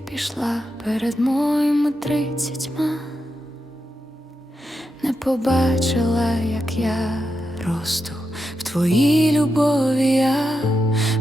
пішла перед моїми тридцятьма, не побачила, як я росту в твоїй любові, я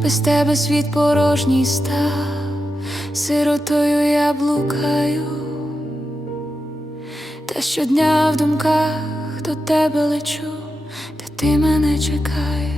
без тебе світ порожній став, сиротою я блукаю, та щодня в думках до тебе лечу, де ти мене чекаєш.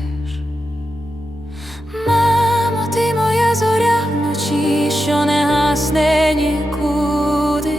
Не нікуди.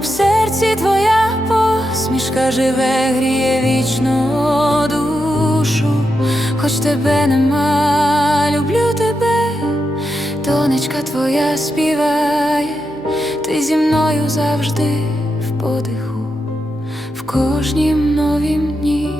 В серці твоя посмішка живе, гріє вічно душу, хоч тебе нема, люблю тебе, донечка твоя співає, ти зі мною завжди в подиху, в кожнім новім дні.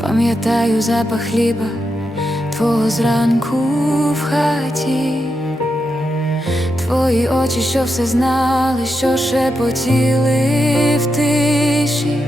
Пам'ятаю запах хліба твого зранку в хаті, твої очі, що все знали, що шепотіли в тиші,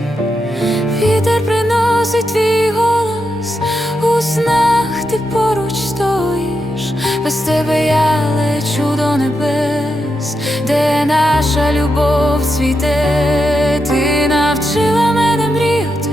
вітер приносить твій голос, у снах ти поруч стоїш, без тебе я лечу до небес, де наша любов цвіте, ти навчила мене мріяти.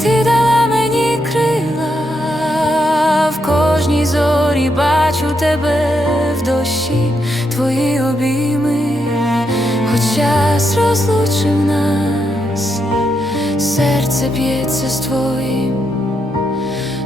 Ти дала мені крила, в кожній зорі бачу тебе твої обійми, хоч час розлучив нас, серце б'ється з твоїм,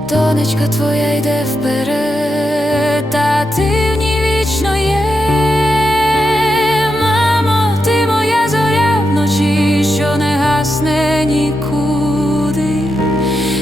донечка твоя йде вперед, та ти в ній вічно є. Ти моя зоря вночі, що не гасне нікуди.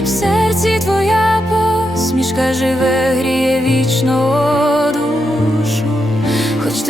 Серці твоя посмішка живе, гріє вічно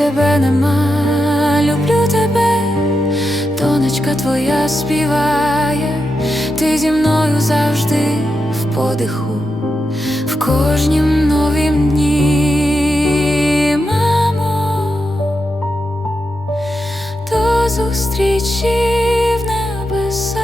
тебе нема, люблю тебе, донечка твоя співає, ти зі мною завжди в подиху, в кожнім новім дні, мамо до зустрічі в небесах,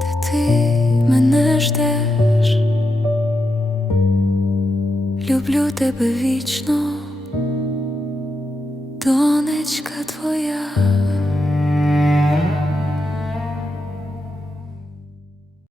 де ти мене ждеш, люблю тебе вічно, донечка твоя.